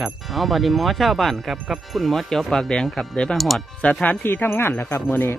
ครับเอาบัดนี้หมอชาวบ้านครับกับคุณหมอเจียวปากแดงครับเดี๋ยวมาหอดสถานที่ทำงานแล้วครับมื้อนี้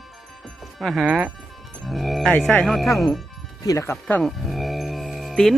มาหาไอ้ไส้เฮาทั้งพี่ละครับทั้งติ้น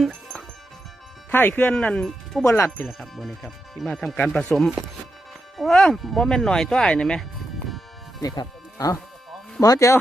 ท้ายเคลื่อนนั่นผู้บรรัดพี่ละครับมื้อนี้ครับที่มาทำการผสมโอ้บ่แม่นหน่อยตัวไอ้นี่ไหมนี่ครับเอาหมอเจียว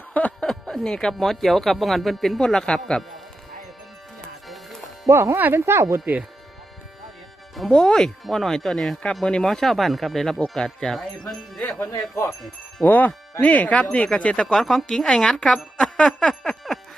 นี่ครับหมอเจียวครับบางอันเพิ่นเป็นพลละครับครับบ่ของอ้เป็นเศร้าบุตร โอ้ยบ่หน่อยตัวนี้ครับมื้อนี้หมอชาวบ้านครับได้รับโอกาสจากไอ้เพิ่นเรียกเพิ่นไม่พอกนี่โอ้นี่ครับนี่เกษตรกรของกิ่งไอ้งัดครับ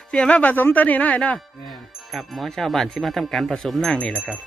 เสียมาผสมตัวนี้หน่อยเนาะแม่นครับหมอชาวบ้านที่มาทำการผสมนางนี่แหละครับ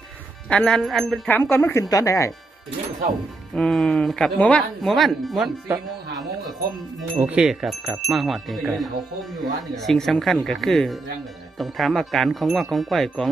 อันนั้นอันถามก่อนมันขึ้นตอนไหนไอ้ถึงนี้เช้าอืมครับเมื่อวันเมื่อวันเมื่อวันสี่โมงห้าโมงก็คมหมู่โอเคครับครับมาหอดนี่เดี๋ก็ยวนี้เขาคมอยู่อันนี้สิ่งสำคัญก็คือยังเลยต้องถามอาการของว่าของควายของ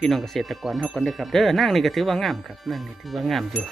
พี่น้องเกษตรกรเฮากันเด้อครับเด้อนางนี่ก็ถือว่างามครับนางนี่ถือว่างามอยู่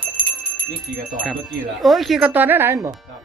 นี่ขี่กระต่อครับ ตัวกี้ละ โอ้ยขี่กระตอนได้หลายแม่นบ่ครับ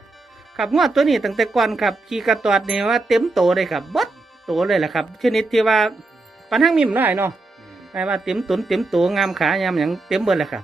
ครับงวดตัวนี้ตั้งแต่ก่อนครับขี่กระตอดนี่ว่าเต็มโตเลยครับบดโตเลยแหละครับชนิดที่ว่าปันทั้งมิมน้อยเนาะไม่ว่าเต็มตุนเต็มตัวงามขายามอย่างเต็มเบิดเลยครับ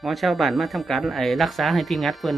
หมอชาวบ้านมาทำการไอ้รักษาให้พี่งัดเพิ่น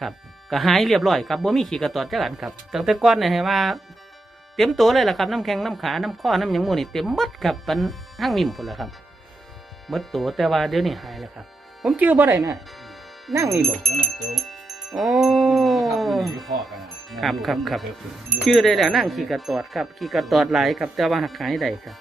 ครับ ก็หายเรียบร้อยครับบ่มีขี่กระตอดจักอันครับตั้งแต่ก่อนเนี่ยให้ว่า เต็มตัวเลยแหละครับน้ำแข็งน้ำขาน้ำข้อน้ำหยังหมูนี่เต็มหมดครับปันทั้งมิมพุ่นแหละครับหมดตัวแต่ว่าเดี๋ยวนี้หายแล้วครับ ผมชื่อบ่ได้แม่นั่งนี่บ่นั่นน่ะเดี๋ยวโอ้อยู่พอกันน่ะครับครับครับชื่อได้แล้วนั่งขี่กระตอดครับขี่กระตอดหลายครับ แต่ว่าหักหายได้ครับ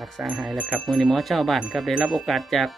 รักษาหายแล้วครับมือนี้หมอเช่าบ้านครับได้รับโอกาสจาก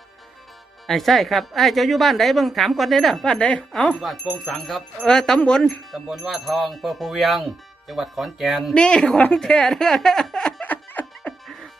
ไอ้ใช่ครับไอ้เจ้าอยู่บ้านใดเบิ่งถามก่อนได้เด้อบ้านใดเอ้าที่บ้านโป่งสังครับเออตำบลตำบลว่าทองอำเภอภูเวียง จังหวัดขอนแก่นนี่ของแท้เด้อ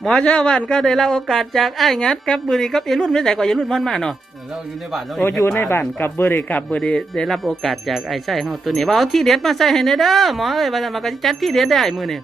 หมอเช่าบ้านก็ได้รับโอกาสจากไอ้งัดครับมือนี้ครับไอ้รุ่นไม่ใส่ก่อนไอ้รุ่นมันมาเนาะเออเราอยู่ในบ้านเราโอ้อยู่ในบ้านกับเบอร์ดีครับเบอร์ดีได้รับโอกาสจากไอ้ใช่เฮาตัวนี้ว่าเอาที่เด็ดมาใส่ให้ในเด้อหมอเอ้ยว่าจะมาก็จัดที่เด็ดได้มือนี้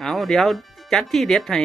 เอาเดี๋ยวจัดที่เด็ดให้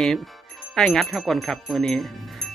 ไอ้งัดเฮาก่อนครับมือนี้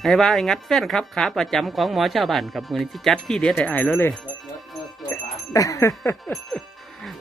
ให้ว่าไอ้งัดแฟนครับขาประจำของหมอชาวบ้านครับมือนี้ที่จัดที่เด็ดให้ไอ้แล้วเลย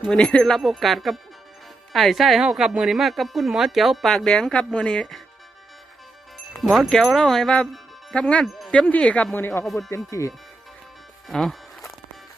มือนี้ได้รับโอกาสกับ ไอ้ใช่เฮาครับมือนี้มากับคุณหมอเจ๋วปากแดงครับมือนี้ หมอแก้วเราให้ว่าทำงานเต็มที่ครับมือนี้ออกอาวุธเต็มที่เอา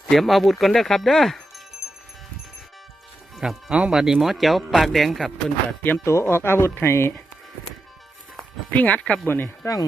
เตรียมอาวุธก่อนเด้อครับเด้อครับเอาบัดนี้หมอเจ๋วปากแดงครับเพิ่นก็เตรียมตัวออกอาวุธให้พี่งัดครับมือนี้ต้อง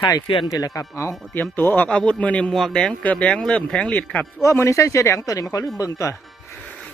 ถ่ายเคลื่อนไปแล้วครับ เอาเตรียมตัวออกอาวุธมือนี้หมวกแดงเกือบแดงเริ่มแทงลีดครับ โอ้ มือนี้ใส่เสื้อแดงตัวนี้มันขาลืมเบิ่งตัว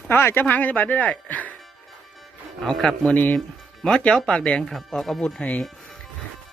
เอาอาจจะพังอาจจะบาดได้ได้ เอาครับมือนี้หมอเจ๋วปากแดงครับ ออกอาวุธให้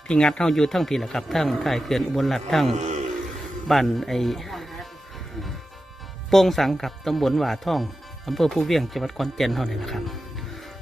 พี่งัดเท่าอยู่ทั้งพี่แหละครับทั้งถ่ายเขื่อนอุบลรัฐทั้งบ้านไอโป่งสังครับตำบลหว่าท่องอำเภอภูเวียงจังหวัดขอนแก่นเท่านี้นะครับ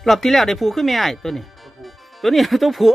รอบที่แล้วได้ผูขึ้นไม่ไอ้ายตัวนี้ ตัวนี้ตัวผู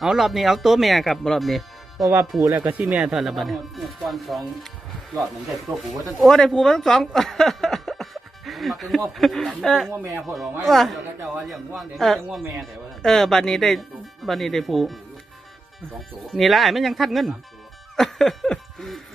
เอารอบนี้เอาตัวแม่ครับรอบนี้เพราะว่าผูแล้วก็ที่แม่เท่าละบัดนี้ ก้อนสองหลอดเหมือนกันตัวผูว่าจะโอ้ได้ผูมาทั้งสอง มักเป็นง้อผูหลังเป็นง้อแม่พอดออกไหมว่าเจ้าก็เจ้าว่าเลี้ยงง้อเด็กเออเป็นง้อแม่แต่ว่าเออบัดนี้ได้บัดนี้ได้ผูสองตัวนี่ละไอ้ายมันยังทัดเงินสามตัว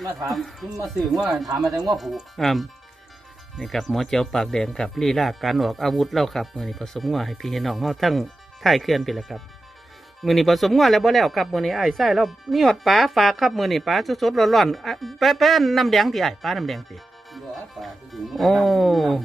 มาถามคุณมาสื่อว่าถามมาแต่ง้อผูอ่านี่ครับหมอเจียวปากแดงครับลีลาการออกอาวุธเล่าครับมือนี้ผสมงัวให้พี่น้องเขาทั้งท่ายเคลื่อนไปแล้วครับมือนี้ผสมงัวแล้วบ่แล้วครับมือนี้ไอ้ายไส้เรามีหอดปลาฝากครับมือนี้ปลาสดๆร้อนๆอะแป๊ะแป๊ะน้ำแดงที่ไอ้ายปลาน้ำแดงสิบ่ปลาก็อยู่ โอ้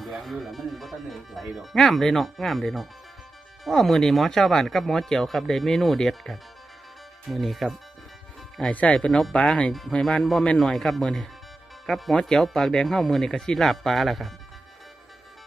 แดงอยู่แล้วมันก็ต้องไหลดอกงามเลยเนาะงามเลยเนาะอ้อมือนี้หมอชาวบ้านกับหมอเจียวครับได้เมนูเด็ดครับมือนี้ครับไอ้ายไส้เพิ่นเอาปลาให้ให้บ้านบ่แม่นหน่อยครับมือนี้กับหมอเจียวปากแดงเข้ามือนี้ก็สิลาบปลาล่ะครับ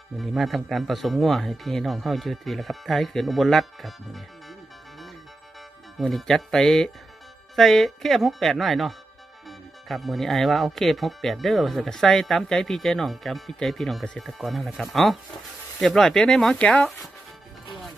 มือนี้มาทำการผสมงัวให้พี่น้องเข้าอยู่ทีแล้วครับท้ายเขื่อนอุบลรัฐครับมือนี้มือนี้จัดไปใส่เคฟหกแปดหน่อยเนาะ ครับมือนี้ไอ้ายว่าเอาเคฟหกแปดเด้อว่าสิก็ใส่ตามใจพี่ใจน้องจำพี่ใจพี่น้องเกษตรกรนั่นแหละครับเอาเรียบร้อยเพียงได้หมอแก้ว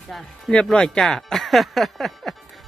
จ้ะเรียบร้อยจ้า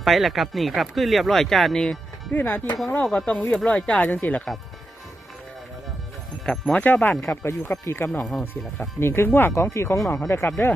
ไปแล้วครับนี่ครับคือเรียบร้อยจ้านี่คือหน้าที่ของเราก็ต้องเรียบร้อยจ้าจังสิแหละครับกับหมอเจ้าบ้านครับก็อยู่กับพี่กับน้องเขาสิแหละครับนี่คือง่วของพี่ของน้องเขาเด้อครับ เด้อ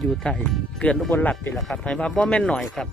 อยู่ไทยเกลือนอุบลรัฐนี่แหละครับให้ว่าบ่แม่นหน่อยครับ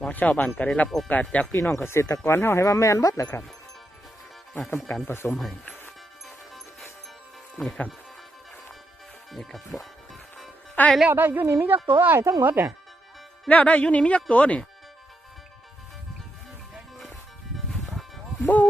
หมอเจ้าบ้านก็ได้รับโอกาสจากพี่น้องเกษตรกรเฮาให้ว่าแม่นบัดแหละครับ มาทำการผสมให้นี่ครับนี่ครับบ่ไอ้แล้วได้ยูนี่มีจักตัวไอ้ทั้งหมดเนี่ยแล้วได้ยูนี่มีจักตัวนี่โบ้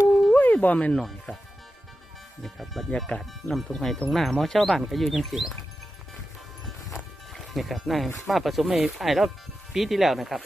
ยบอแมนหน่อยครับนี่ครับบรรยากาศนำตรงไหนตรงหน้าหมอชาวบ้านก็อยู่จังสี่แหละครับนี่ครับนายมาผสมให้ไอ้แล้วปีที่แล้วนะครับ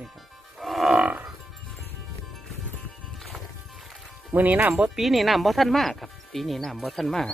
นี่ครับมือนี้น้ำบ่ปีนี้น้ำบ่ท่านมากครับ ปีนี้น้ำบ่ท่านมาก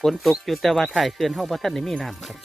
ฝนตกอยู่แต่ว่าถ่ายเขื่อนเฮาบ่ท่านได้มีน้ำครับ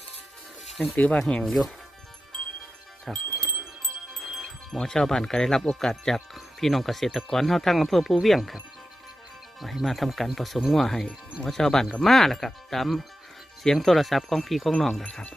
ยังถือว่าแห้งอยู่ครับ หมอชาวบ้านก็ได้รับโอกาสจากพี่น้องเกษตรกรเฮาทั้งอำเภอภูเวียงครับมาให้มาทำการผสมงัวให้ หมอชาวบ้านก็มาแล้วครับ ตามเสียงโทรศัพท์ของพี่ของน้องนะครับ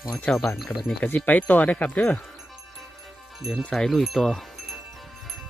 หมอชาวบ้านกับบัดนี้ก็สิไปต่อได้ครับ เด้อเดินสายลุยต่อ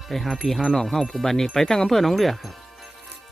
ไปหาพี่หาน้องเฮาผู้บ้านนี้ไปทั้งอำเภอหนองเรือครับ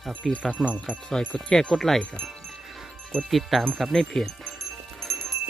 ฝากพี่ฝากน้องครับซอยกดแชร์กดไลค์ครับ กดติดตามครับในเพจ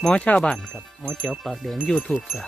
หมอชาวบ้านครับหมอเจียวปากแดงยูทูบครับ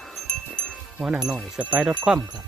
หมอหนาหน่อยสไปดอทคอมครับ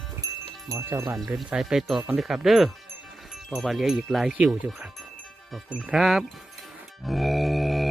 หมอชาวบ้านเดินสายไปต่อกันเลยครับ เด้อพอว่าเลียอีกหลายคิวอยู่ครับขอบคุณครับ